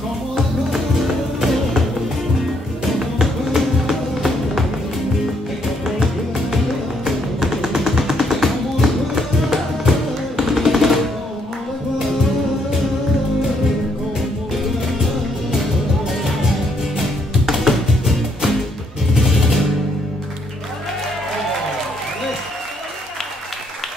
Como